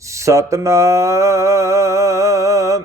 ਸਤਨਾਮ।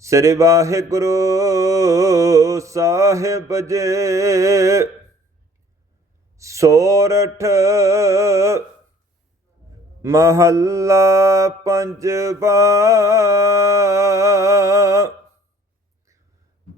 ਸ੍ਰੀ ਵਾਹਿਗੁਰੂ ਸਾਹਿਬ ਜੀ। ਸੋਰਠ ਮਹੱਲਾ ਪੰਜਵਾ।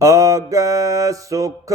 ਆਗੈ ਸੁਖ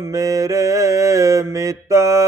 ਮੇਰੇ ਮਿਤਾ।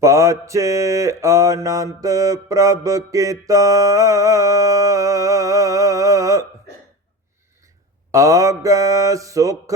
ਪਾਛੇ ਆਨੰਦ ਪ੍ਰਭ ਕੀਤਾ। ਆਗੈ ਸੁਖ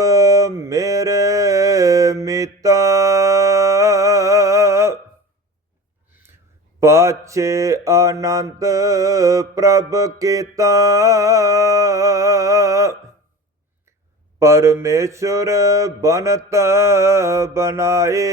ਮੇਰੇ ਮਿਤਾ। ਪਾਛੇ ਆਨੰਦ ਪ੍ਰਭ ਕੀਤਾ। ਪਰਮੇਸ਼ਰ ਬਨਤ ਬਨਾਏ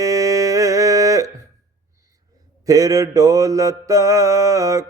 ਫਿਰ ਡੋਲਤ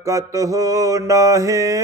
ਕਤਹੁ ਨਾਹੀ।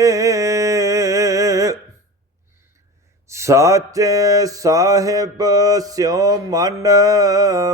ਸਾਚੇ ਸਾਹਿਬ ਸਿਉ ਮਨ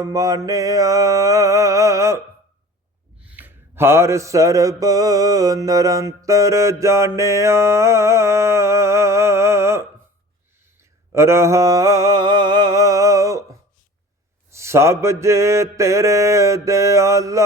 ਮਾਨਿਆ। ਹਰ ਸਰਬ ਨਿਰੰਤਰ ਜਾਣਿਆ। ਰਹਾਉ ਸਭ ਜੇ ਤੇਰੇ ਦਿਆਲਾ,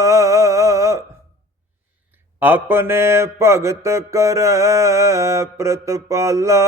ਆਪਣੇ ਭਗਤ ਕਰੈ ਪ੍ਰਤਪਾਲਾ।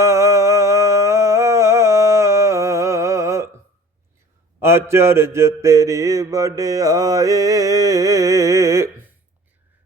ਅਚਰਜ ਤੇਰੀ ਵਡਿਆਏ,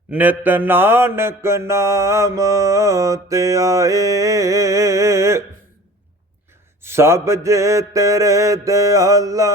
ਨਿਤ ਨਾਨਕ ਨਾਮ ਤੇ ਆਏ। ਸਭ ਤੇਰੇ ਦਿਆਲਾ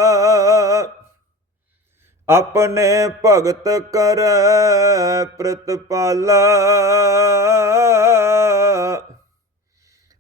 ਆਪਣੇ ਭਗਤ ਕਰ ਪ੍ਰਤਪਾਲਾ।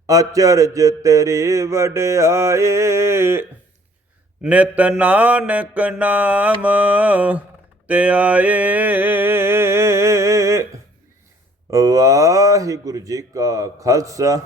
ਅਚਰਜ ਤੇਰੀ ਵਡਿਆਏ ਨਿਤ ਨਾਨਕ ਨਾਮ ਤੇ ਆਏ ਵਾਹਿਗੁਰੂ ਜੀ ਕਾ ਖਾਲਸਾ,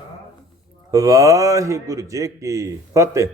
ਵਾਹਿਗੁਰੂ ਜੀ ਕੀ ਫਤਿਹ।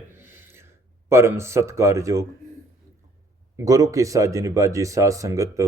ਪਰਮ ਸਤਕਾਰਯੋਗ ਗੁਰੂ ਕੀ ਸਾਜਨ ਬਾਜੀ ਸਾਧ ਸੰਗਤ,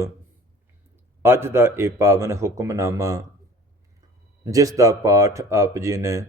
ਅੱਜ ਦਾ ਇਹ ਪਾਵਨ ਹੁਕਮਨਾਮਾ, ਜਿਸ ਦਾ ਪਾਠ ਆਪ ਜੀ ਨੇ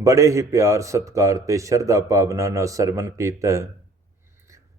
ਬੜੇ ਹੀ ਪਿਆਰ, ਸਤਕਾਰ ਤੇ ਸ਼ਰਧਾ ਭਾਵਨਾ ਨਾਲ ਸਰਵਨ ਕੀਤਾ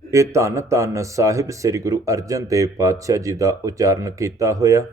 ਇਹ ਧੰਨ ਧੰਨ ਸਾਹਿਬ ਸ੍ਰੀ ਗੁਰੂ ਅਰਜਨ ਦੇਵ ਪਾਤਸ਼ਾਹ ਜੀ ਦਾ ਉਚਾਰਨ ਕੀਤਾ ਹੋਇਆ।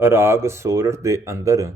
ਰਾਗ ਸੋਰਠ ਦੇ ਅੰਦਰ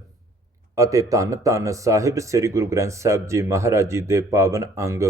ਅਤੇ ਧੰਨ ਧੰਨ ਸਾਹਿਬ ਸ੍ਰੀ ਗੁਰੂ ਗ੍ਰੰਥ ਸਾਹਿਬ ਜੀ ਮਹਾਰਾਜ ਜੀ ਦੇ ਪਾਵਨ ਅੰਗ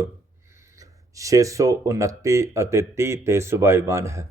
629 ਅਤੇ 30 ਤੇ ਸੁਭਾਈਵਾਨ ਹੈ।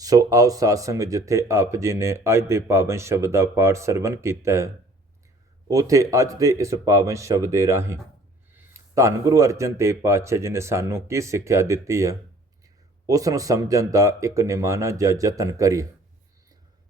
ਸੋ ਆਓ ਸਾਸੰਗ ਜਿੱਥੇ ਆਪ ਜੀ ਨੇ ਅੱਜ ਦੇ ਪਾਵਨ ਸ਼ਬਦ ਦਾ ਪਾਠ ਸਰਵਨ ਕੀਤਾ ਹੈ, ਉਥੇ ਅੱਜ ਦੇ ਇਸ ਪਾਵਨ ਸ਼ਬਦ ਦੇ ਰਾਹੀਂ ਧੰਨ ਗੁਰੂ ਅਰਜਨ ਦੇਵ ਪਾਤਸ਼ਾਹ ਜੀ ਨੇ ਸਾਨੂੰ ਕੀ ਸਿੱਖਿਆ ਦਿੱਤੀ ਹੈ ਉਸ ਨੂੰ ਸਮਝਣ ਦਾ ਇੱਕ ਨਿਮਾਣਾ ਜਾਂ ਯਤਨ ਕਰੀਏ।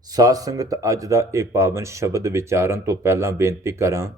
ਸਾਧ ਸੰਗਤ ਅੱਜ ਦਾ ਇਹ ਪਾਵਨ ਸ਼ਬਦ ਵਿਚਾਰਨ ਤੋਂ ਪਹਿਲਾਂ ਬੇਨਤੀ ਕਰਾਂ,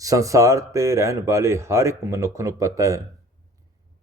ਸੰਸਾਰ ਤੇ ਰਹਿਣ ਵਾਲੇ ਹਰ ਇੱਕ ਮਨੁੱਖ ਨੂੰ ਪਤਾ ਹੈ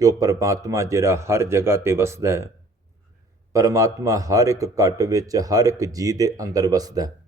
ਕਿ ਉਹ ਪਰਮਾਤਮਾ ਜਿਹੜਾ ਹਰ ਜਗ੍ਹਾ ਤੇ ਵਸਦਾ ਹੈ, ਪਰਮਾਤਮਾ ਹਰ ਇੱਕ ਘਟ ਵਿੱਚ ਹਰ ਇੱਕ ਜੀ ਦੇ ਅੰਦਰ ਵਸਦਾ ਹੈ।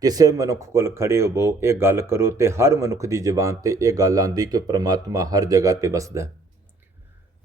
ਕਿਸੇ ਮਨੁੱਖ ਕੋਲ ਖੜੇ ਹੋਵੋ, ਇਹ ਗੱਲ ਕਰੋ ਤੇ ਹਰ ਮਨੁੱਖ ਦੀ ਜ਼ੁਬਾਨ ਤੇ ਇਹ ਗੱਲ ਆਂਦੀ ਕਿ ਪਰਮਾਤਮਾ ਹਰ ਜਗ੍ਹਾ ਤੇ ਵਸਦਾ ਹੈ।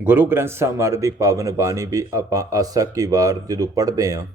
ਗੁਰੂ ਗ੍ਰੰਥ ਸਾਹਿਬ ਮਹਾਰਾਜ ਦੀ ਪਾਵਨ ਬਾਣੀ ਵੀ ਆਪਾਂ ਆਸਾ ਕੀ ਵਾਰ ਜਦੋਂ ਪੜ੍ਹਦੇ ਆਂ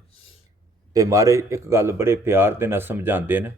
ਤੇ ਮਹਾਰਾਜ ਇੱਕ ਗੱਲ ਬੜੇ ਪਿਆਰ ਦੇ ਨਾਲ ਸਮਝਾਉਂਦੇ ਨੇ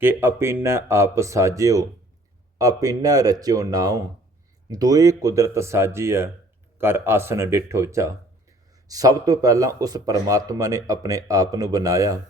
ਕਿ ਅਪੀਨਾ ਆਪ ਸਾਜਿਓ ਅਪੀਨਾ ਰਚਿਓ ਨਾਉ ਦੋਏ ਕੁਦਰਤ ਸਾਜੀ ਹੈ ਕਰ ਆਸਨ ਡਿਠੋ ਚਾ। ਸਭ ਤੋਂ ਪਹਿਲਾਂ ਉਸ ਪਰਮਾਤਮਾ ਨੇ ਆਪਣੇ ਆਪ ਨੂੰ ਬਣਾਇਆ।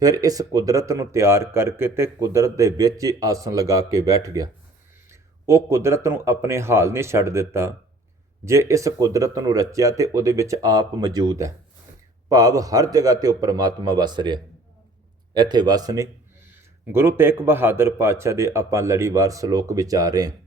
ਫਿਰ ਇਸ ਕੁਦਰਤ ਨੂੰ ਤਿਆਰ ਕਰਕੇ ਤੇ ਕੁਦਰਤ ਦੇ ਵਿੱਚ ਹੀ ਆਸਨ ਲਗਾ ਕੇ ਬੈਠ ਗਿਆ। ਉਹ ਕੁਦਰਤ ਨੂੰ ਆਪਣੇ ਹਾਲ ਨਹੀਂ ਛੱਡ ਦਿੱਤਾ। ਜੇ ਇਸ ਕੁਦਰਤ ਨੂੰ ਰਚਿਆ ਤੇ ਉਹਦੇ ਵਿੱਚ ਆਪ ਮੌਜੂਦ ਹੈ ਭਾਵ ਹਰ ਜਗ੍ਹਾ ਤੇ ਉਹ ਪਰਮਾਤਮਾ ਵਸ ਰਿਹਾ। ਇੱਥੇ ਵਸ ਨਹੀਂ। ਗੁਰੂ ਤੇਗ ਬਹਾਦਰ ਪਾਤਸ਼ਾਹ ਦੇ ਆਪਾਂ ਲੜੀਵਾਰ ਸ਼ਲੋਕ ਵਿਚਾਰ ਰਹੇ ਹਾਂ।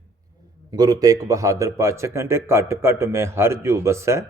ਗੁਰੂ ਤੇਗ ਬਹਾਦਰ ਪਾਤਸ਼ਾਹ ਕਹਿੰਦੇ, ਘਟ ਘਟ ਮੈਂ ਹਰ ਜੂ ਬਸੈ,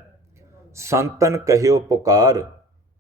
ਸੰਤਨ ਕਹਿਓ ਪੁਕਾਰ,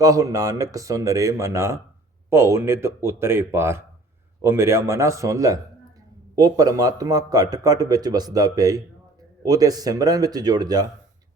ਕਹੋ ਨਾਨਕ ਸੁਨ ਰੇ ਮਨਾ, ਭਉ ਨਿਤ ਉਤਰੇ ਪਾਰ। ਉਹ ਮੇਰਿਆ ਮਨਾ ਸੁਣ ਲੈ। ਉਹ ਪਰਮਾਤਮਾ ਘਟ ਘਟ ਵਿੱਚ ਵਸਦਾ ਪਿਆ ਈ ਉਹਦੇ ਸਿਮਰਨ ਵਿੱਚ ਜੁੜ ਜਾ,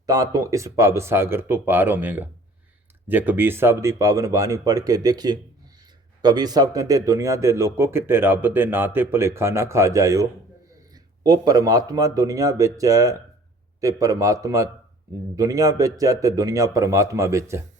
ਤਾਂ ਤੂੰ ਇਸ ਭਵ ਸਾਗਰ ਤੋਂ ਪਾਰ ਹੋਵੇਂਗਾ। ਜੇ ਕਬੀਰ ਸਾਹਿਬ ਦੀ ਪਾਵਨ ਬਾਣੀ ਪੜ੍ਹ ਕੇ ਦੇਖੀਏ, ਕਬੀਰ ਸਾਹਿਬ ਕਹਿੰਦੇ, ਦੁਨੀਆ ਦੇ ਲੋਕੋ ਕਿਤੇ ਰੱਬ ਦੇ ਨਾਂ ਤੇ ਭੁਲੇਖਾ ਨਾ ਖਾ ਜਾਇਓ। ਉਹ ਪਰਮਾਤਮਾ ਦੁਨੀਆ ਵਿੱਚ ਹੈ ਤੇ ਪਰਮਾਤਮਾ ਦੁਨੀਆ ਵਿੱਚ ਹੈ ਤੇ ਦੁਨੀਆ ਪਰਮਾਤਮਾ ਵਿੱਚ ਹੈ।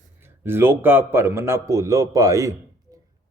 ਲੋਗਾ ਭਰਮ ਨਾ ਭੂਲੋ ਭਾਈ,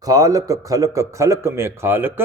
ਖਾਲਕ ਖਲਕ ਖਲਕ ਮੇ ਖਾਲਕ,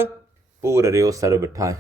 ਪੂਰ ਰਿਓ ਸਰਬ ਠਾਏ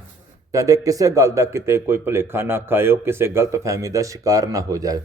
ਕਹਿੰਦੇ ਕਿਸੇ ਗੱਲ ਦਾ ਕਿਤੇ ਕੋਈ ਭੁਲੇਖਾ ਨਾ ਖਾਇਓ, ਕਿਸੇ ਗਲਤ ਫਹਿਮੀ ਦਾ ਸ਼ਿਕਾਰ ਨਾ ਹੋ ਜਾਏ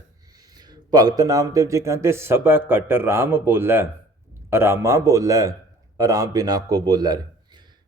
ਭਗਤ ਨਾਮਦੇਵ ਜੀ ਕਹਿੰਦੇ, ਸਭੈ ਘਟ ਰਾਮ ਬੋਲੇ ਆਰਾਮਾ ਬੋਲੇ ਆਰਾਮ ਬਿਨਾ ਕੋ ਬੋਲੇ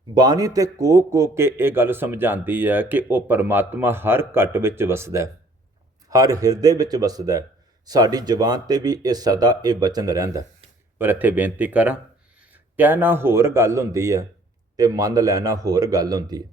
ਬਾਣੀ ਤੇ ਕੋ ਕੋ ਕੇ ਇਹ ਗੱਲ ਸਮਝਾਉਂਦੀ ਹੈ ਕਿ ਉਹ ਪਰਮਾਤਮਾ ਹਰ ਘਟ ਵਿੱਚ ਵਸਦਾ ਹੈ, ਹਰ ਹਿਰਦੇ ਵਿੱਚ ਵਸਦਾ ਹੈ। ਸਾਡੀ ਜ਼ੁਬਾਨ ਤੇ ਵੀ ਇਹ ਸਦਾ ਇਹ ਬਚਨ ਰਹਿੰਦਾ ਪਰ ਇੱਥੇ ਬੇਨਤੀ ਕਰਾਂ ਕਹਿਣਾ ਹੋਰ ਗੱਲ ਹੁੰਦੀ ਹੈ ਤੇ ਮੰਨ ਲੈਣਾ ਹੋਰ ਗੱਲ ਹੁੰਦੀ ਹੈ।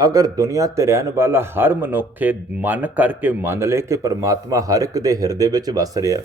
ਅਗਰ ਦੁਨੀਆ ਤੇ ਰਹਿਣ ਵਾਲਾ ਹਰ ਮਨੁੱਖੇ ਮਨ ਕਰਕੇ ਮੰਨ ਲੇ ਕਿ ਪਰਮਾਤਮਾ ਹਰ ਇੱਕ ਦੇ ਹਿਰਦੇ ਵਿੱਚ ਵਸ ਰਿਹਾ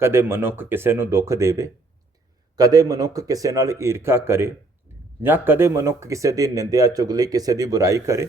ਕਦੇ ਮਨੁੱਖ ਕਿਸੇ ਨੂੰ ਦੁੱਖ ਦੇਵੇ, ਕਦੇ ਮਨੁੱਖ ਕਿਸੇ ਨਾਲ ਈਰਖਾ ਕਰੇ ਜਾਂ ਕਦੇ ਮਨੁੱਖ ਕਿਸੇ ਦੀ ਨਿੰਦਿਆ ਚੁਗਲੀ ਕਿਸੇ ਦੀ ਬੁਰਾਈ ਕਰੇ?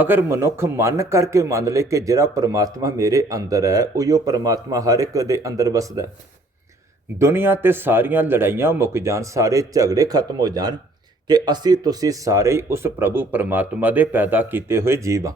ਅਗਰ ਮਨੁੱਖ ਮਨ ਕਰਕੇ ਮੰਨ ਲੇ ਕਿ ਜਿਹੜਾ ਪਰਮਾਤਮਾ ਮੇਰੇ ਅੰਦਰ ਹੈ ਉਹੀਓ ਪਰਮਾਤਮਾ ਹਰ ਇੱਕ ਦੇ ਅੰਦਰ ਵਸਦਾ ਦੁਨੀਆ ਤੇ ਸਾਰੀਆਂ ਲੜਾਈਆਂ ਮੁੱਕ ਜਾਣ, ਸਾਰੇ ਝਗੜੇ ਖਤਮ ਹੋ ਜਾਣ ਕਿ ਅਸੀਂ, ਤੁਸੀਂ ਸਾਰੇ ਹੀ ਉਸ ਪ੍ਰਭੂ ਪਰਮਾਤਮਾ ਦੇ ਪੈਦਾ ਕੀਤੇ ਹੋਏ ਜੀਵ ਹਾਂ।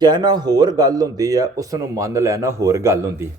ਕਹਿਣਾ ਹੋਰ ਗੱਲ ਹੁੰਦੀ ਹੈ ਉਸ ਨੂੰ ਮੰਨ ਲੈਣਾ ਹੋਰ ਗੱਲ ਹੁੰਦੀ ਹੈ।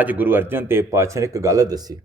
ਅੱਜ ਗੁਰੂ ਅਰਜਨ ਦੇਵ ਪਾਤਸ਼ਾਹ ਨੇ ਇੱਕ ਗੱਲ ਦੱਸੀ।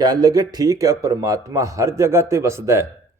ਕਹਿਣ ਲੱਗੇ, ਠੀਕ ਹੈ, ਪਰਮਾਤਮਾ ਹਰ ਜਗ੍ਹਾ ਤੇ ਵਸਦਾ ਹੈ,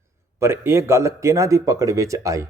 ਪਰ ਇਹ ਗੱਲ ਕਿਹਨਾਂ ਦੀ ਪਕੜ ਵਿੱਚ ਆਈ?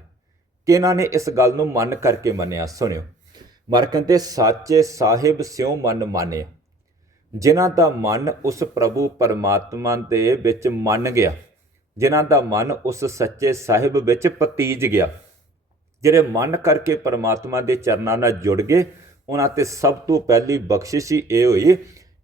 ਕਿਹਨਾਂ ਨੇ ਇਸ ਗੱਲ ਨੂੰ ਮੰਨ ਕਰਕੇ ਮੰਨਿਆ? ਸੁਣਿਓ। ਮਰ ਕਹਿੰਦੇ, ਸਾਚੇ ਸਾਹਿਬ ਸਿਉ ਮਨ ਮਾਨੇ ਜਿਨ੍ਹਾਂ ਦਾ ਮਨ ਉਸ ਪ੍ਰਭੂ ਪਰਮਾਤਮਾ ਦੇ ਵਿੱਚ ਮੰਨ ਗਿਆ, ਜਿਨ੍ਹਾਂ ਦਾ ਮਨ ਉਸ ਸੱਚੇ ਸਾਹਿਬ ਵਿੱਚ ਪਤੀਜ ਗਿਆ, ਜਿਹੜੇ ਮਨ ਕਰਕੇ ਪਰਮਾਤਮਾ ਦੇ ਚਰਨਾਂ ਨਾਲ ਜੁੜ ਗਏ। ਉਹਨਾਂ ਤੇ ਸਭ ਤੋਂ ਪਹਿਲੀ ਬਖਸ਼ਿਸ਼ ਹੀ ਇਹ ਹੋਈ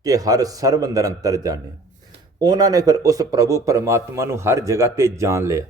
ਕਿ ਹਰ ਸਰਬ ਨਿਰੰਤਰ ਜਾਣੇ। ਉਹਨਾਂ ਨੇ ਫਿਰ ਉਸ ਪ੍ਰਭੂ ਪਰਮਾਤਮਾ ਨੂੰ ਹਰ ਜਗ੍ਹਾ ਤੇ ਜਾਣ ਲਿਆ।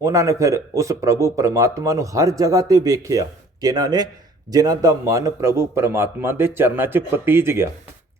ਉਹਨਾਂ ਨੇ ਫਿਰ ਉਸ ਪ੍ਰਭੂ ਪਰਮਾਤਮਾ ਨੂੰ ਹਰ ਜਗ੍ਹਾ ਤੇ ਵੇਖਿਆ ਕਿਹਨਾਂ ਨੇ ਜਿਨ੍ਹਾਂ ਦਾ ਮਨ ਪ੍ਰਭੂ ਪਰਮਾਤਮਾ ਦੇ ਚਰਨਾਂ 'ਚ ਪਤੀਜ ਗਿਆ।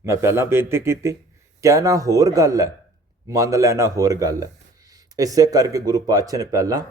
ਮੈਂ ਪਹਿਲਾਂ ਬੇਨਤੀ ਕੀਤੀ, ਕਹਿਣਾ ਹੋਰ ਗੱਲ ਹੈ, ਮੰਨ ਲੈਣਾ ਹੋਰ ਗੱਲ ਹੈ। ਇਸੇ ਕਰਕੇ ਗੁਰੂ ਪਾਤਸ਼ਾਹ ਨੇ ਪਹਿਲਾਂ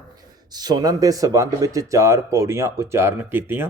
ਸੁਣਨ ਦੇ ਸਬੰਧ ਵਿੱਚ ਚਾਰ ਪੌੜੀਆਂ ਉਚਾਰਨ ਕੀਤੀਆਂ,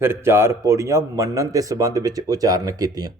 ਫਿਰ ਚਾਰ ਪੌੜੀਆਂ ਮੰਨਣ ਦੇ ਸਬੰਧ ਵਿੱਚ ਉਚਾਰਨ ਕੀਤੀਆਂ।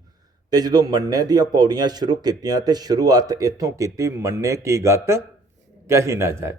ਤੇ ਜਦੋਂ ਮੰਨੇ ਦੀਆਂ ਪੌੜੀਆਂ ਸ਼ੁਰੂ ਕੀਤੀਆਂ ਤੇ ਸ਼ੁਰੂਆਤ ਇੱਥੋਂ ਕੀਤੀ, ਮੰਨੇ ਕੀ ਗਤ? ਕਹੀ ਨਾ ਜਾਏ।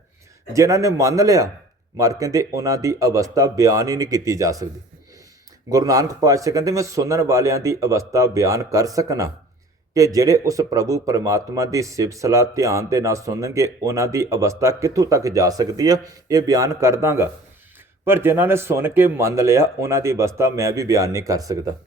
ਜਿਨ੍ਹਾਂ ਨੇ ਮੰਨ ਲਿਆ, ਮਰ ਕਹਿੰਦੇ ਉਹਨਾਂ ਦੀ ਅਵਸਥਾ ਬਿਆਨ ਹੀ ਨਹੀਂ ਕੀਤੀ ਜਾ ਸਕਦੀ। ਗੁਰੂ ਨਾਨਕ ਪਾਤਸ਼ਾਹ ਕਹਿੰਦੇ, ਮੈਂ ਸੁਣਨ ਵਾਲਿਆਂ ਦੀ ਅਵਸਥਾ ਬਿਆਨ ਕਰ ਸਕਣਾ ਕਿ ਜਿਹੜੇ ਉਸ ਪ੍ਰਭੂ ਪਰਮਾਤਮਾ ਦੀ ਸਿਫਤ ਸਲਾਹ ਧਿਆਨ ਦੇ ਨਾਲ ਸੁਣਨਗੇ, ਉਹਨਾਂ ਦੀ ਅਵਸਥਾ ਕਿੱਥੋਂ ਤੱਕ ਜਾ ਸਕਦੀ ਹੈ ਇਹ ਬਿਆਨ ਕਰ ਦਾਂਗਾ। ਪਰ ਜਿਨ੍ਹਾਂ ਨੇ ਸੁਣ ਕੇ ਮੰਨ ਲਿਆ, ਉਹਨਾਂ ਦੀ ਅਵਸਥਾ ਮੈਂ ਵੀ ਬਿਆਨ ਨਹੀਂ ਕਰ ਸਕਦਾ।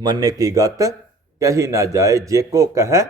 ਮੰਨੇ ਕੀ ਗਤ? ਕਹੀ ਨਾ ਜਾਏ, ਜੇ ਕੋ ਕਹੈ,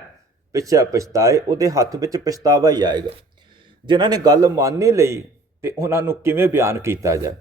ਪਿਛਾ ਪਛਤਾਏ, ਉਹਦੇ ਹੱਥ ਵਿੱਚ ਪਛਤਾਵਾ ਹੀ ਆਏਗਾ। ਜਿਨ੍ਹਾਂ ਨੇ ਗੱਲ ਮੰਨ ਲਈ ਤੇ ਉਹਨਾਂ ਨੂੰ ਕਿਵੇਂ ਬਿਆਨ ਕੀਤਾ ਜਾਏ?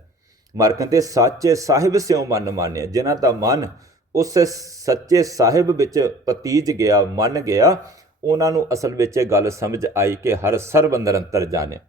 ਮਰ ਕਹਿੰਦੇ ਸੱਚੇ ਸਾਹਿਬ ਸਿਉ ਮਨ ਮਾਨਿਆ, ਜਿਨ੍ਹਾਂ ਦਾ ਮਨ ਉਸ ਸੱਚੇ ਸਾਹਿਬ ਵਿੱਚ ਪਤੀਜ ਗਿਆ, ਮੰਨ ਗਿਆ, ਉਹਨਾਂ ਨੂੰ ਅਸਲ ਵਿੱਚ ਇਹ ਗੱਲ ਸਮਝ ਆਈ ਕਿ ਹਰ ਸਰਬ ਨਿਰੰਤਰ ਜਾਣੇ।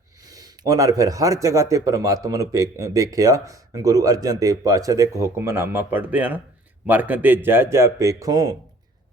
ਉਹਨਾਂ ਨੇ ਫਿਰ ਹਰ ਜਗ੍ਹਾ ਤੇ ਪਰਮਾਤਮਾ ਨੂੰ ਪੇ- ਦੇਖਿਆ। ਗੁਰੂ ਅਰਜਨ ਦੇਵ ਪਾਤਸ਼ਾਹ ਦੇ ਇੱਕ ਹੁਕਮਨਾਮਾ ਪੜ੍ਹਦੇ ਹਨ ਮਰ ਕਹਿੰਦੇ ਜੈ ਜੈ ਪੇਖੋਂ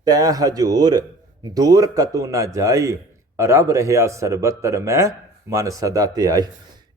ਤੈ ਹਜੂਰ, ਦੂਰ ਕਤੂ ਨਾ ਜਾਈ, ਰਬ ਰਹਿਆ ਸਰਬਤਰ ਮੈਂ ਮਨ ਸਦਾ ਤੇ ਆਈ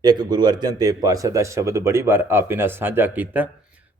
ਇੱਕ ਗੁਰੂ ਅਰਜਨ ਦੇਵ ਪਾਤਸ਼ਾਹ ਦਾ ਸ਼ਬਦ ਬੜੀ ਵਾਰ ਆਪੇ ਨਾਲ ਸਾਂਝਾ ਕੀਤਾ,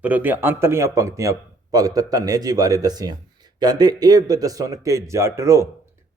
ਪਰ ਉਹਦੀਆਂ ਅੰਤਲੀਆਂ ਪੰਕਤੀਆਂ ਭਗਤ ਧੰਨੇ ਜੀ ਬਾਰੇ ਦੱਸੀਆਂ। ਕਹਿੰਦੇ, ਇਹ ਬਿਦ ਸੁਣ ਕੇ ਜਟਰੋ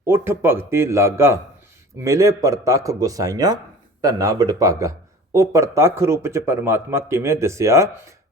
ਉਠ ਭਗਤੀ ਲਾਗਾ, ਮਿਲੇ ਪ੍ਰਤੱਖ ਗੁਸਾਈਆਂ, ਧੰਨਾ ਵਡਭਾਗਾ ਉਹ ਪ੍ਰਤੱਖ ਰੂਪ ਚ ਪਰਮਾਤਮਾ ਕਿਵੇਂ ਦਿਸਿਆ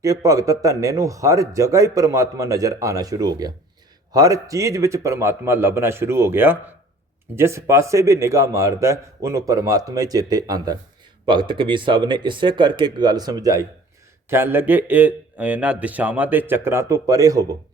ਕਿ ਭਗਤ ਧੰਨੇ ਨੂੰ ਹਰ ਜਗ੍ਹਾ ਹੀ ਪਰਮਾਤਮਾ ਨਜ਼ਰ ਆਣਾ ਸ਼ੁਰੂ ਹੋ ਗਿਆ। ਹਰ ਚੀਜ਼ ਵਿੱਚ ਪਰਮਾਤਮਾ ਲੱਭਣਾ ਸ਼ੁਰੂ ਹੋ ਗਿਆ। ਜਿਸ ਪਾਸੇ ਵੀ ਨਿਗਾਹ ਮਾਰਦਾ ਉਹਨੂੰ ਪਰਮਾਤਮਾ ਹੀ ਚੇਤੇ ਆਂਦਾ ਭਗਤ ਕਬੀਰ ਸਾਹਿਬ ਨੇ ਇਸੇ ਕਰਕੇ ਇੱਕ ਗੱਲ ਸਮਝਾਈ। ਕਹਿਣ ਲੱਗੇ, ਇਹ, ਇਹਨਾਂ ਦਿਸ਼ਾਵਾਂ ਦੇ ਚੱਕਰਾਂ ਤੋਂ ਪਰੇ ਹੋਵੋ।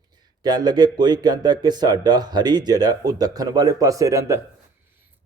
ਕਹਿਣ ਲੱਗੇ, ਕੋਈ ਕਹਿੰਦਾ ਕਿ ਸਾਡਾ ਹਰੀ ਜਿਹੜਾ, ਉਹ ਦੱਖਣ ਵਾਲੇ ਪਾਸੇ ਰਹਿੰਦਾ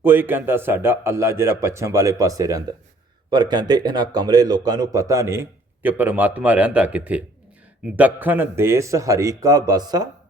ਕੋਈ ਕਹਿੰਦਾ ਸਾਡਾ ਅੱਲਾ ਜਿਹੜਾ, ਪੱਛਮ ਵਾਲੇ ਪਾਸੇ ਰਹਿੰਦਾ ਪਰ ਕਹਿੰਦੇ, ਇਹਨਾਂ ਕਮਰੇ ਲੋਕਾਂ ਨੂੰ ਪਤਾ ਨਹੀਂ ਕਿ ਪਰਮਾਤਮਾ ਰਹਿੰਦਾ ਕਿੱਥੇ। ਦੱਖਣ ਦੇਸ ਹਰੀ ਕਾ ਬਾਸਾ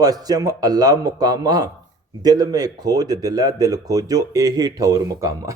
ਪশ্ਚਮ ਅੱਲਾ ਮੁਕਾਮਾ ਦਿਲ ਮੇ ਖੋਜ ਦਿਲਾ ਦਿਲ ਖੋਜੋ ਇਹੀ ਠੌਰ ਮੁਕਾਮਾ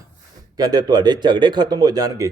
ਕਹਿੰਦੇ ਤੁਹਾਡੇ ਝਗੜੇ ਖਤਮ ਹੋ ਜਾਣਗੇ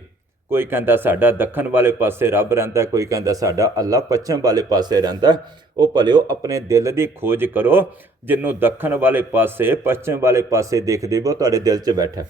ਕੋਈ ਕਹਿੰਦਾ ਸਾਡਾ ਦੱਖਣ ਵਾਲੇ ਪਾਸੇ ਰੱਬ ਰਹਿੰਦਾ ਕੋਈ ਕਹਿੰਦਾ ਸਾਡਾ ਅੱਲਾ ਪੱਛਮ ਵਾਲੇ ਪਾਸੇ ਰਹਿੰਦਾ ਉਹ ਭਲਿਓ ਆਪਣੇ ਦਿਲ ਦੀ ਖੋਜ ਕਰੋ ਜਿਹਨੂੰ ਦੱਖਣ ਵਾਲੇ ਪਾਸੇ ਪੱਛਮ ਵਾਲੇ ਪਾਸੇ ਦੇਖਦੇ ਹੋ ਤੁਹਾਡੇ ਦਿਲ 'ਚ ਬੈਠਾ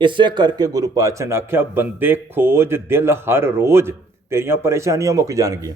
ਇਸੇ ਕਰਕੇ ਗੁਰੂ ਪਾਤਸ਼ਾਹ ਨੇ ਆਖਿਆ ਬੰਦੇ ਖੋਜ ਦਿਲ ਹਰ ਰੋਜ਼ ਤੇਰੀਆਂ ਪਰੇਸ਼ਾਨੀਆਂ ਮੁੱਕ ਜਾਣਗੀਆਂ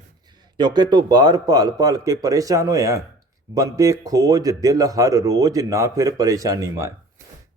ਕਿਉਂਕਿ ਤੂੰ ਬਾਹਰ ਭਾਲ ਭਾਲ ਕੇ ਪਰੇਸ਼ਾਨ ਹੋਇਆ ਬੰਦੇ ਖੋਜ, ਦਿਲ ਹਰ ਰੋਜ਼, ਨਾ ਫਿਰ ਪਰੇਸ਼ਾਨੀ ਮਾਏ।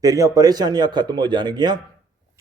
ਤੇਰੀਆਂ ਪਰੇਸ਼ਾਨੀਆਂ ਖਤਮ ਹੋ ਜਾਣਗੀਆਂ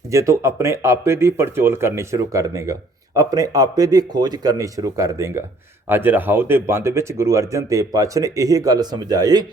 ਜੇ ਤੂੰ ਆਪਣੇ ਆਪੇ ਦੀ ਪੜਚੋਲ ਕਰਨੀ ਸ਼ੁਰੂ ਕਰ ਦੇਗਾ। ਆਪਣੇ ਆਪੇ ਦੀ ਖੋਜ ਕਰਨੀ ਸ਼ੁਰੂ ਕਰ ਦੇਗਾ। ਅੱਜ ਰਹਾਉ ਦੇ ਬੰਦ ਵਿੱਚ ਗੁਰੂ ਅਰਜਨ ਦੇਵ ਪਾਤਸ਼ਾਹ ਨੇ ਇਹ ਗੱਲ ਸਮਝਾਈ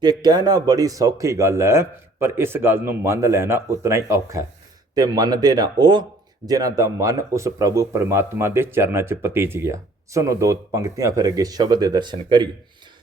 ਕਿ ਕਹਿਣਾ ਬੜੀ ਸੌਖੀ ਗੱਲ ਹੈ, ਪਰ ਇਸ ਗੱਲ ਨੂੰ ਮੰਨ ਲੈਣਾ ਉਤਨਾ ਹੀ ਔਖਾ ਹੈ। ਤੇ ਮੰਨਦੇ ਨਾ ਉਹ ਜਿਨ੍ਹਾਂ ਦਾ ਮਨ ਉਸ ਪ੍ਰਭੂ ਪਰਮਾਤਮਾ ਦੇ ਚਰਨਾਂ 'ਚ ਪਤੀਜ ਗਿਆ। ਸੁਣੋ ਦੋ ਪੰਕਤੀਆਂ, ਫਿਰ ਅੱਗੇ ਸ਼ਬਦ ਦੇ ਦਰਸ਼ਨ ਕਰੀ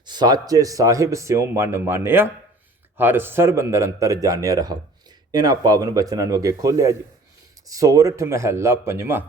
ਸਾਚੇ ਸਾਹਿਬ ਸਿਉ ਮਨ ਮਾਨਿਆ, ਹਰ ਸਰਬ ਨਿਰੰਤਰ ਜਾਣਿਆ ਰਹਾ। ਇਹਨਾਂ ਪਾਵਨ ਬਚਨਾਂ ਨੂੰ ਅੱਗੇ ਖੋਲਿਆ ਜੀ। ਸੋਰਠ ਮਹਿਲਾ ਪੰਜਵਾਂ,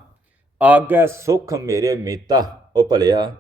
ਆਗੈ ਸੁਖ ਮੇਰੇ ਮੀਤਾ, ਉਹ ਭਲਿਆ,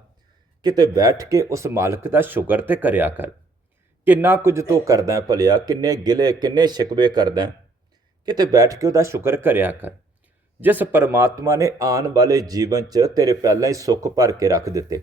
ਕਿਤੇ ਬੈਠ ਕੇ ਉਸ ਮਾਲਕ ਦਾ ਸ਼ੁਕਰ ਤੇ ਕਰਿਆ ਕਰ। ਕਿੰਨਾ ਕੁਝ ਤੂੰ ਕਰਦਾ ਹੈ ਭਲਿਆ, ਕਿੰਨੇ ਗਿਲੇ, ਕਿੰਨੇ ਸ਼ਿਕਵੇ ਕਰਦਾ ਹੈ। ਕਿਤੇ ਬੈਠ ਕੇ ਉਹਦਾ ਸ਼ੁਕਰ ਕਰਿਆ ਕਰ। ਜਿਸ ਪਰਮਾਤਮਾ ਨੇ ਆਉਣ ਵਾਲੇ ਜੀਵਨ 'ਚ ਤੇਰੇ ਪਹਿਲਾਂ ਹੀ ਸੁੱਖ ਭਰ ਕੇ ਰੱਖ ਦਿੱਤੇ।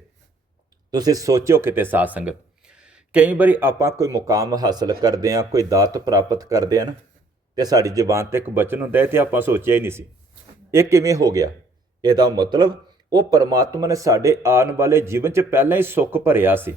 ਤੁਸੀਂ ਸੋਚਿਓ ਕਿਤੇ ਸਾਧ ਸੰਗਤ। ਕਈ ਵਾਰੀ ਆਪਾਂ ਕੋਈ ਮੁਕਾਮ ਹਾਸਲ ਕਰਦੇ ਆ ਕੋਈ ਦਾਤ ਪ੍ਰਾਪਤ ਕਰਦੇ ਆ ਨਾ, ਤੇ ਸਾਡੀ ਜ਼ਬਾਨ ਤੇ ਇੱਕ ਬਚਨ ਹੁੰਦਾ ਹੈ ਤੇ ਆਪਾਂ ਸੋਚਿਆ ਹੀ ਨਹੀਂ ਸੀ। ਇਹ ਕਿਵੇਂ ਹੋ ਗਿਆ? ਇਹਦਾ ਮਤਲਬ ਉਹ ਪਰਮਾਤਮਾ ਨੇ ਸਾਡੇ ਆਉਣ ਵਾਲੇ ਜੀਵਨ 'ਚ ਪਹਿਲਾਂ ਹੀ ਸੁੱਖ ਭਰਿਆ ਸੀ।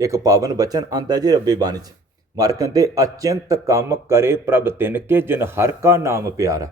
ਇੱਕ ਪਾਵਨ ਬਚਨ ਆਂਦਾ ਜੀ ਰੱਬੀ ਬਾਣੀ 'ਚ, ਮਰ ਕਹਿੰਦੇ ਅਚੰਤ ਕੰਮ ਕਰੇ ਪ੍ਰਭ ਤਿਨ ਕੇ ਜਿਨ ਹਰ ਕਾ ਨਾਮ ਪਿਆਰਾ।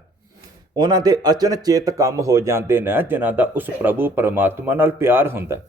ਉਹਨਾਂ ਦੇ ਅਚਨਚੇਤ ਕੰਮ ਹੋ ਜਾਂਦੇ ਨੇ, ਜਿਨ੍ਹਾਂ ਦਾ ਉਸ ਪ੍ਰਭੂ ਪਰਮਾਤਮਾ ਨਾਲ ਪਿਆਰ ਹੁੰਦਾ।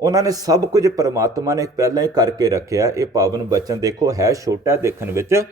ਉਹਨਾਂ ਨੇ ਸਭ ਕੁਝ ਪਰਮਾਤਮਾ ਨੇ ਪਹਿਲਾਂ ਹੀ ਕਰਕੇ ਰੱਖਿਆ। ਇਹ ਪਾਵਨ ਬਚਨ ਦੇਖੋ, ਹੈ ਛੋਟਾ ਦੇਖਣ ਵਿੱਚ,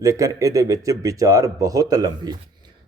ਲੇਕਿਨ ਇਹਦੇ ਵਿੱਚ ਵਿਚਾਰ ਬਹੁਤ ਲੰਬੀ।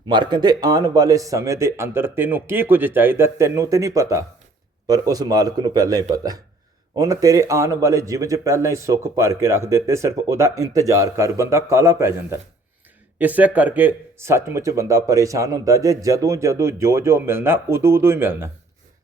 ਮਰ ਕਹਿੰਦੇ, ਆਉਣ ਵਾਲੇ ਸਮੇਂ ਦੇ ਅੰਦਰ ਤੈਨੂੰ ਕੀ ਕੁਝ ਚਾਹੀਦਾ ਤੈਨੂੰ ਤੇ ਨਹੀਂ ਪਤਾ, ਪਰ ਉਸ ਮਾਲਕ ਨੂੰ ਪਹਿਲਾਂ ਹੀ ਪਤਾ। ਉਹਨੇ ਤੇਰੇ ਆਉਣ ਵਾਲੇ ਜੀਵਨ 'ਚ ਪਹਿਲਾਂ ਹੀ ਸੁੱਖ ਭਰ ਕੇ ਰੱਖ ਦਿੱਤੇ, ਸਿਰਫ ਉਹਦਾ ਇੰਤਜ਼ਾਰ ਕਰ ਬੰਦਾ ਕਾਲਾ ਪੈ ਜਾਂਦਾ। ਇਸੇ ਕਰਕੇ ਸੱਚਮੁੱਚ ਬੰਦਾ ਪਰੇਸ਼ਾਨ ਹੁੰਦਾ, ਜੇ ਜਦੋਂ ਜਦੋਂ ਜੋ ਜੋ ਮਿਲਣਾ ਉਦੋਂ ਉਦੋਂ ਹੀ ਮਿਲਣਾ।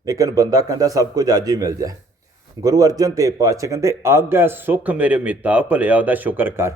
ਲੇਕਿਨ ਬੰਦਾ ਕਹਿੰਦਾ ਸਭ ਕੁਝ ਅੱਜ ਹੀ ਮਿਲ ਜਾਏ। ਗੁਰੂ ਅਰਜਨ ਦੇਵ ਪਾਤਸ਼ਾਹ ਕਹਿੰਦੇ ਆਗਿਆ ਸੁਖ ਮੇਰੇ ਮਿੱਤਾ ਭਲਿਆ ਉਹਦਾ ਸ਼ੁਕਰ ਕਰ।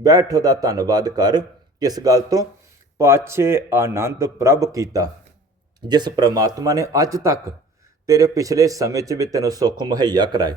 ਬੈਠ ਉਹਦਾ ਧੰਨਵਾਦ ਕਰ। ਕਿਸ ਗੱਲ ਤੋਂ ਪਾਛੇ ਆਨੰਦ ਪ੍ਰਭ ਕੀਤਾ ਜਿਸ ਪ੍ਰਮਾਤਮਾ ਨੇ ਅੱਜ ਤੱਕ ਤੇਰੇ ਪਿਛਲੇ ਸਮੇਂ 'ਚ ਵੀ ਤੈਨੂੰ ਸੁੱਖ ਮੁਹੱਈਆ ਕਰਾਏ।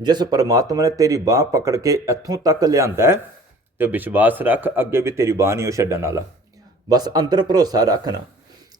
ਜਿਸ ਪ੍ਰਮਾਤਮਾ ਨੇ ਤੇਰੀ ਬਾਹ ਪਕੜ ਕੇ ਇੱਥੋਂ ਤੱਕ ਲਿਆਂਦਾ ਹੈ, ਤੇ ਵਿਸ਼ਵਾਸ ਰੱਖ ਅੱਗੇ ਵੀ ਤੇਰੀ ਬਾਹ ਨਹੀਂ ਉਹ ਛੱਡਣ ਵਾਲਾ। ਬਸ ਅੰਦਰ ਭਰੋਸਾ ਰੱਖਣਾ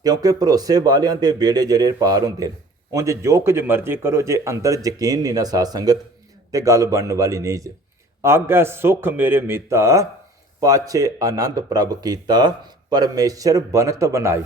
ਕਿਉਂਕਿ ਭਰੋਸੇ ਵਾਲਿਆਂ ਦੇ ਬੇੜੇ ਜਿਹੜੇ ਪਾਰ ਹੁੰਦੇ ਨੇ, ਉਂਝ ਜੋ ਕੁਝ ਮਰਜ਼ੀ ਕਰੋ, ਜੇ ਅੰਦਰ ਯਕੀਨ ਨਹੀਂ ਨਾ ਸਾਧ ਸੰਗਤ ਤੇ ਗੱਲ ਬਣਨ ਵਾਲੀ ਨਹੀਂ ਜੇ। ਆਗਾ ਸੁਖ ਮੇਰੇ ਮੀਤਾ, ਪਾਛੇ ਆਨੰਦ ਪ੍ਰਭ ਕੀਤਾ, ਪਰਮੇਸ਼ਰ ਬਨਤ ਬਣਾਈ।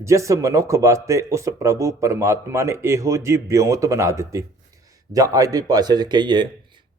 ਜਿਸ ਮਨੁੱਖ ਵਾਸਤੇ ਉਸ ਪ੍ਰਭੂ ਪਰਮਾਤਮਾ ਨੇ ਇਹੋ ਜੀ ਬਿਉਂਤ ਬਣਾ ਦਿੱਤੀ। ਜਾਂ ਅੱਜ ਦੀ ਭਾਸ਼ਾ 'ਚ ਕਹੀਏ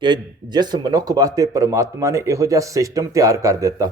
ਕਿ ਜਿਸ ਮਨੁੱਖ ਵਾਸਤੇ ਪਰਮਾਤਮਾ ਨੇ ਇਹੋ ਜਿਹਾ ਸਿਸਟਮ ਤਿਆਰ ਕਰ ਦਿੱਤਾ,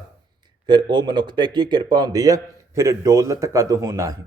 ਫਿਰ ਉਹ ਮਨੁੱਖ ਤੇ ਕੀ ਕਿਰਪਾ ਹੁੰਦੀ ਹੈ? ਫਿਰ ਡੋਲਤ ਕਦ ਹੋਣਾ ਹੀ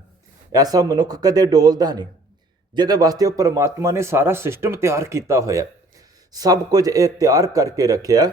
ਐਸਾ ਮਨੁੱਖ ਕਦੇ ਡੋਲਦਾ ਨਹੀਂ। ਜਿਹਦੇ ਵਾਸਤੇ ਉਹ ਪਰਮਾਤਮਾ ਨੇ ਸਾਰਾ ਸਿਸਟਮ ਤਿਆਰ ਕੀਤਾ ਹੋਇਆ। ਸਭ ਕੁਝ ਇਹ ਤਿਆਰ ਕਰਕੇ ਰੱਖਿਆ,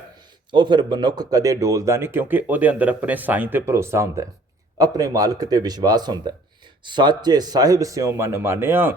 ਉਹ ਫਿਰ ਮਨੁੱਖ ਕਦੇ ਡੋਲਦਾ ਨਹੀਂ ਕਿਉਂਕਿ ਉਹਦੇ ਅੰਦਰ ਆਪਣੇ ਸਾਈਂ ਤੇ ਭਰੋਸਾ ਹੁੰਦਾ ਹੈ, ਆਪਣੇ ਮਾਲਕ ਤੇ ਵਿਸ਼ਵਾਸ ਹੁੰਦਾ ਹੈ। ਸਾਚੇ ਸਾਹਿਬ ਸਿਉ ਮਨ ਮਾਨਿਆ,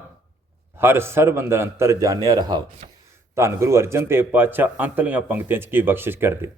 ਹਰ ਸਰਬ ਅੰਦਰ ਅੰਤਰ ਜਾਣਿਆ ਰਹਾ ਧੰਨ ਗੁਰੂ ਅਰਜਨ ਦੇਵ ਪਾਤਸ਼ਾਹ ਅੰਤਲੀਆਂ ਪੰਕਤੀਆਂ 'ਚ ਕੀ ਬਖਸ਼ਿਸ਼ ਕਰਦੇ?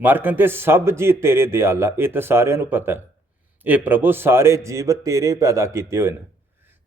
ਮਾਰਕਨ ਤੇ ਸਭ ਜੀ ਤੇਰੇ ਦਿਆਲਾ, ਇਹ ਤਾਂ ਸਾਰਿਆਂ ਨੂੰ ਪਤਾ ਹੈ। ਇਹ ਪ੍ਰਭੂ ਸਾਰੇ ਜੀਵ ਤੇਰੇ ਪੈਦਾ ਕੀਤੇ ਹੋਏ ਨੇ।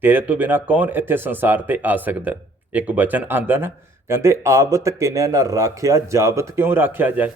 ਤੇਰੇ ਤੋਂ ਬਿਨਾ ਕੌਣ ਇੱਥੇ ਸੰਸਾਰ ਤੇ ਆ ਸਕਦਾ? ਇੱਕ ਬਚਨ ਆਂਦਾ ਨਾ, ਕਹਿੰਦੇ, ਆਬਤ ਕਿਨੇ ਨਾ ਰਾਖਿਆ, ਜਾਬਤ ਕਿਉਂ ਰਾਖਿਆ ਜਾਏ?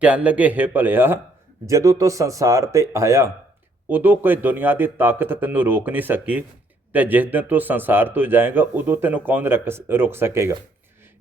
ਕਹਿਣ ਲੱਗੇ, ਹੈ ਭਲਿਆ, ਜਦੋਂ ਤੋਂ ਸੰਸਾਰ ਤੇ ਆਇਆ, ਉਦੋਂ ਕੋਈ ਦੁਨੀਆ ਦੀ ਤਾਕਤ ਤੈਨੂੰ ਰੋਕ ਨਹੀਂ ਸਕੀ ਤੇ ਜਿਸ ਦਿਨ ਤੂੰ ਸੰਸਾਰ ਤੋਂ ਜਾਏਗਾ, ਉਦੋਂ ਤੈਨੂੰ ਕੌਣ ਰਕ- ਰੋਕ ਸਕੇਗਾ?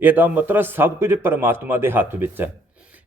ਇਹਦਾ ਮਤਲਬ ਸਭ ਕੁਝ ਪਰਮਾਤਮਾ ਦੇ ਹੱਥ ਵਿੱਚ ਹੈ।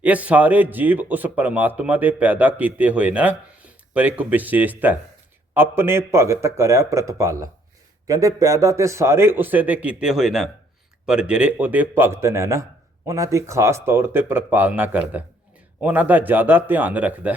ਇਹ ਸਾਰੇ ਜੀਵ ਉਸ ਪਰਮਾਤਮਾ ਦੇ ਪੈਦਾ ਕੀਤੇ ਹੋਏ ਨਾ ਪਰ ਇੱਕ ਵਿਸ਼ੇਸ਼ਤਾ, ਆਪਣੇ ਭਗਤ ਕਰੈ ਪ੍ਰਤਪਾਲ। ਕਹਿੰਦੇ, ਪੈਦਾ ਤੇ ਸਾਰੇ ਉਸੇ ਦੇ ਕੀਤੇ ਹੋਏ ਨਾ, ਪਰ ਜਿਹੜੇ ਉਹਦੇ ਭਗਤ ਨੇ ਨਾ, ਉਹਨਾਂ ਦੀ ਖਾਸ ਤੌਰ ਤੇ ਪ੍ਰਤਪਾਲਨਾ ਕਰਦਾ। ਉਹਨਾਂ ਦਾ ਜ਼ਿਆਦਾ ਧਿਆਨ ਰੱਖਦਾ।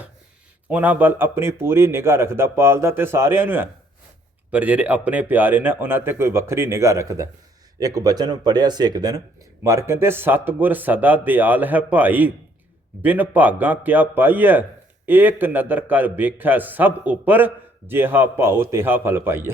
ਉਹਨਾਂ ਵੱਲ ਆਪਣੀ ਪੂਰੀ ਨਿਗਾਹ ਰੱਖਦਾ, ਪਾਲਦਾ ਤੇ ਸਾਰਿਆਂ ਨੂੰ ਹੈ ਪਰ ਜਿਹੜੇ ਆਪਣੇ ਪਿਆਰੇ ਨੇ, ਉਹਨਾਂ ਤੇ ਕੋਈ ਵੱਖਰੀ ਨਿਗਾਹ ਰੱਖਦਾ। ਇੱਕ ਬਚਨ ਪੜਿਆ ਸੀ ਇੱਕ ਦਿਨ, ਮਾਰ ਕਹਿੰਦੇ, ਸਤਗੁਰ ਸਦਾ ਦਿਆਲ ਹੈ ਭਾਈ, ਬਿਨ ਭਾਗਾ ਕਿਆ ਪਾਈਐ ਏਕ ਨਦਰ ਕਰ ਵੇਖੈ ਸਭ ਉਪਰ, ਜਿਹਾ ਭਾਉ ਤਿਹਾ ਫਲ ਪਾਈਐ।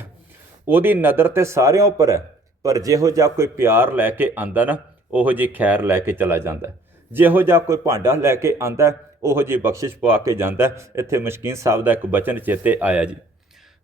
ਉਹਦੀ ਨਦਰ ਤੇ ਸਾਰਿਆਂ ਉੱਪਰ ਹੈ ਪਰ ਜਿਹੋ ਜਿਹਾ ਕੋਈ ਪਿਆਰ ਲੈ ਕੇ ਆਂਦਾ ਨਾ, ਉਹੋ ਜੀ ਖੈਰ ਲੈ ਕੇ ਚਲਾ ਜਾਂਦਾ। ਜਿਹੋ ਜਿਹਾ ਕੋਈ ਭਾਂਡਾ ਲੈ ਕੇ ਆਂਦਾ, ਉਹੋ ਜੀ ਬਖਸ਼ਿਸ਼ ਪਵਾ ਕੇ ਜਾਂਦਾ। ਇੱਥੇ ਮਸ਼ਕੀਨ ਸਾਹਿਬ ਦਾ ਇੱਕ ਬਚਨ ਚੇਤੇ ਆਇਆ ਜੀ।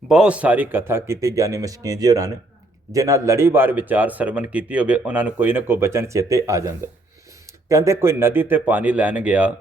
ਬਹੁਤ ਸਾਰੀ ਕਥਾ ਕੀਤੀ ਗਿਆਨੀ ਮਸ਼ਕੀਨ ਜੀ ਹੋਰਾਂ ਨੇ ਜਿਨ੍ਹਾਂ ਲੜੀਵਾਰ ਵਿਚਾਰ ਸਰਵਨ ਕੀਤੀ ਹੋਵੇ, ਉਹਨਾਂ ਨੂੰ ਕੋਈ ਨਾ ਕੋਈ ਬਚਨ ਚੇਤੇ ਆ ਜਾਂਦਾ। ਕਹਿੰਦੇ ਕੋਈ ਨਦੀ ਤੇ ਪਾਣੀ ਲੈਣ ਗਿਆ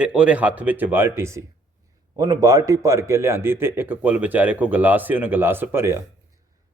ਤੇ ਉਹਦੇ ਹੱਥ ਵਿੱਚ ਬਾਲਟੀ ਸੀ। ਉਹਨੂੰ ਬਾਲਟੀ ਭਰ ਕੇ ਲਿਆਂਦੀ ਤੇ ਇੱਕ ਕੁਲ ਵਿਚਾਰੇ ਕੋ ਗਲਾਸ ਸੀ, ਉਹਨੇ ਗਲਾਸ ਭਰਿਆ।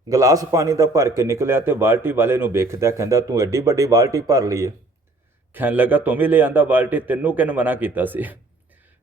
ਗਲਾਸ ਪਾਣੀ ਦਾ ਭਰ ਕੇ ਨਿਕਲਿਆ ਤੇ ਬਾਲਟੀ ਵਾਲੇ ਨੂੰ ਵੇਖਦਾ ਕਹਿੰਦਾ, ਤੂੰ ਐਡੀ ਵੱਡੀ ਬਾਲਟੀ ਭਰ ਲਈ ਏ। ਕਹਿਣ ਲੱਗਾ, ਤੂੰ ਵੀ ਲੈ ਆਂਦਾ ਬਾਲਟੀ, ਤੈਨੂੰ ਕਿਨ ਮਨਾ ਕੀਤਾ ਸੀ?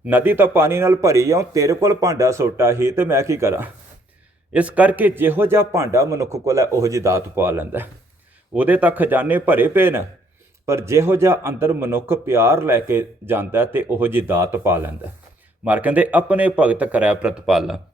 ਨਦੀ ਤਾਂ ਪਾਣੀ ਨਾਲ ਭਰੀ ਆ ਤੇਰੇ ਕੋਲ ਭਾਂਡਾ ਸੋਟਾ ਹੀ ਤੇ ਮੈਂ ਕੀ ਕਰਾਂ? ਇਸ ਕਰਕੇ ਜਿਹੋ ਜਿਹਾ ਭਾਂਡਾ ਮਨੁੱਖ ਕੋਲ ਹੈ, ਉਹੋ ਜੀ ਦਾਤ ਪਾ ਲੈਂਦਾ ਉਹਦੇ ਤਾਂ ਖਜ਼ਾਨੇ ਭਰੇ ਪਏ ਨੇ। ਪਰ ਜਿਹੋ ਜਿਹਾ ਅੰਦਰ ਮਨੁੱਖ ਪਿਆਰ ਲੈ ਕੇ ਜਾਂਦਾ ਹੈ ਤੇ ਉਹੋ ਜੀ ਦਾਤ ਪਾ ਲੈਂਦਾ ਹੈ। ਮਾਰ ਕਹਿੰਦੇ, ਆਪਣੇ ਭਗਤ ਕਰੈ ਪ੍ਰਤਪਾਲਾ।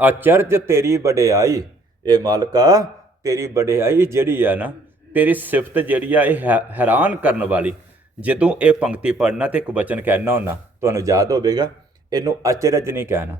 ਆਚਰਜ ਤੇਰੀ ਵਡਿਆਈ। ਇਹ ਮਾਲਕਾ ਤੇਰੀ ਵਡਿਆਈ ਜਿਹੜੀ ਆ ਨਾ, ਤੇਰੀ ਸਿਫਤ ਜਿਹੜੀ ਆ, ਇਹ ਹੈਰਾਨ ਕਰਨ ਵਾਲੀ। ਜਦੋਂ ਇਹ ਪੰਕਤੀ ਪੜਨਾ ਤੇ ਇੱਕ ਵਚਨ ਕਹਿਣਾ ਹੁੰਦਾ, ਤੁਹਾਨੂੰ ਯਾਦ ਹੋਵੇਗਾ, ਇਹਨੂੰ ਅਚਰਜ ਨਹੀਂ ਕਹਿਣਾ।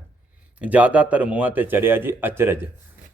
ਜ਼ਿਆਦਾਤਰ ਮੂੰਹਾਂ ਤੇ ਚੜਿਆ ਜੀ ਅਚਰਜ।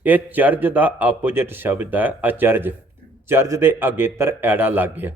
ਇਹ ਚਰਜ ਦਾ ਆਪੋਜੀਟ ਸ਼ਬਦ ਹੈ ਅਚਰਜ। ਚਰਜ ਦੇ ਅਗੇਤਰ ਐੜਾ ਲੱਗ ਗਿਆ।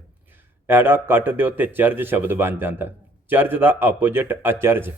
ਐੜਾ ਕੱਟ ਦਿਓ ਤੇ ਚਰਜ ਸ਼ਬਦ ਬਣ ਜਾਂਦਾ। ਚਰਜ ਦਾ ਆਪੋਜੀਟ ਅਚਰਜ।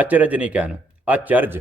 ਅਚਰਜ ਨਹੀਂ ਕਹਿਣਾ, ਅਚਰਜ।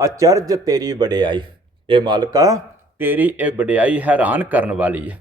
ਅਚਰਜ ਤੇਰੀ ਵਡਿਆਈ। ਇਹ ਮਾਲਕਾ ਤੇਰੀ ਇਹ ਵਡਿਆਈ ਹੈਰਾਨ ਕਰਨ ਵਾਲੀ ਹੈ।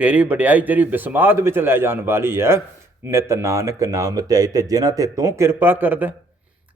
ਤੇਰੀ ਵਡਿਆਈ ਜਿਹੜੀ ਬਿਸਮਾਦ ਵਿੱਚ ਲੈ ਜਾਣ ਵਾਲੀ ਹੈ, ਨਿਤ ਨਾਨਕ ਨਾਮ ਧਿਆਈ ਤੇ ਜਿਨ੍ਹਾਂ ਤੇ ਤੂੰ ਕਿਰਪਾ ਕਰਦਾ,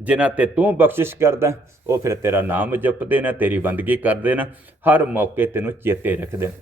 ਜਿਨ੍ਹਾਂ ਤੇ ਤੂੰ ਬਖਸ਼ਿਸ਼ ਕਰਦਾ, ਉਹ ਫਿਰ ਤੇਰਾ ਨਾਮ ਜਪਦੇ ਨੇ, ਤੇਰੀ ਬੰਦਗੀ ਕਰਦੇ ਨੇ, ਹਰ ਮੌਕੇ ਤੈਨੂੰ ਚੇਤੇ ਰੱਖਦੇ ਨੇ।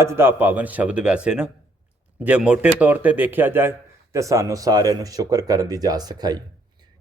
ਅੱਜ ਦਾ ਪਾਵਨ ਸ਼ਬਦ ਵੈਸੇ ਨਾ ਜੇ ਮੋٹے ਤੌਰ ਤੇ ਦੇਖਿਆ ਜਾਏ ਤੇ ਸਾਨੂੰ ਸਾਰਿਆਂ ਨੂੰ ਸ਼ੁਕਰ ਕਰਨ ਦੀ ਜਾਚ ਸਿਖਾਈ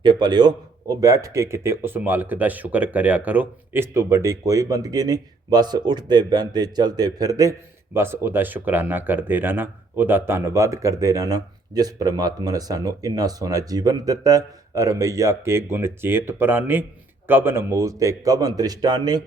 ਕਿ ਭਲਿਓ ਉਹ ਬੈਠ ਕੇ ਕਿਤੇ ਉਸ ਮਾਲਕ ਦਾ ਸ਼ੁਕਰ ਕਰਿਆ ਕਰੋ। ਇਸ ਤੋਂ ਵੱਡੀ ਕੋਈ ਬੰਦਗੀ ਨਹੀਂ। ਬਸ ਉੱਠਦੇ, ਬਹਿੰਦੇ, ਚਲਦੇ, ਫਿਰਦੇ, ਬਸ ਉਹਦਾ ਸ਼ੁਕਰਾਨਾ ਕਰਦੇ ਰਹਿਣਾ, ਉਹਦਾ ਧੰਨਵਾਦ ਕਰਦੇ ਰਹਿਣਾ, ਜਿਸ ਪ੍ਰਮਾਤਮਾ ਨੇ ਸਾਨੂੰ ਇੰਨਾ ਸੋਹਣਾ ਜੀਵਨ ਦਿੱਤਾ ਰਮਈਆ ਕੇ ਗੁਣ ਚੇਤ ਪ੍ਰਾਨੀ, ਕਵਨ ਮੂਲ ਤੇ ਕਵਨ ਦ੍ਰਿਸ਼ਟਾਨੀ,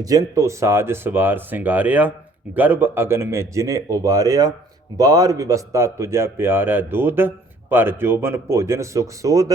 ਜਿਨ ਤੋਂ ਸਾਜ ਸਵਾਰ ਸਿੰਗਾਰਿਆ, ਗਰਭ ਅਗਨ ਮੇ ਜਿਨੇ ਉਬਾਰਿਆ ਬਾਰ ਵਿਵਸਥਾ ਤੁਜੈ ਪਿਆਰੈ ਦੂਧ, ਪਰ ਜੋਬਨ ਭੋਜਨ ਸੁਖ ਸੋਧ।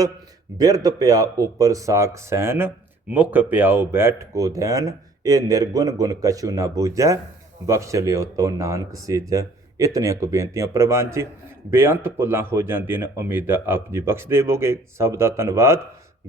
ਬਿਰਧ ਪਿਆ ਉਪਰ ਸਾਖ ਸੈਨ, ਮੁਖ ਪਿਆਉ ਬੈਠ ਕੋ ਧੈਨ ਇਹ ਨਿਰਗੁਣ ਗੁਣ ਕਛੂ ਨਾ ਬੂਝੈ, ਬਖਸ਼ ਲਿਓ ਤੋ ਨਾਨਕ ਸੀਜੈ। ਇਤਨੀਆਂ ਕੁ ਬੇਨਤੀਆਂ ਪ੍ਰਵਾਨ ਜੀ। ਬੇਅੰਤ ਪੁੱਲਾਂ ਹੋ ਜਾਂਦੀਆਂ ਨੇ, ਉਮੀਦ ਆਪ ਜੀ ਬਖਸ਼ ਦੇਵੋਗੇ। ਸਭ ਦਾ ਧੰਨਵਾਦ।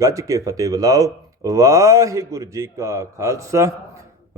ਗੱਜ ਕੇ ਫਤਿਹ ਬੁਲਾਓ। ਵਾਹਿਗੁਰੂ ਜੀ ਕਾ ਖਾਲਸਾ,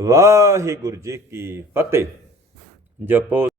ਵਾਹਿਗੁਰੂ ਜੀ ਕੀ ਫਤਿਹ। ਜਪੋ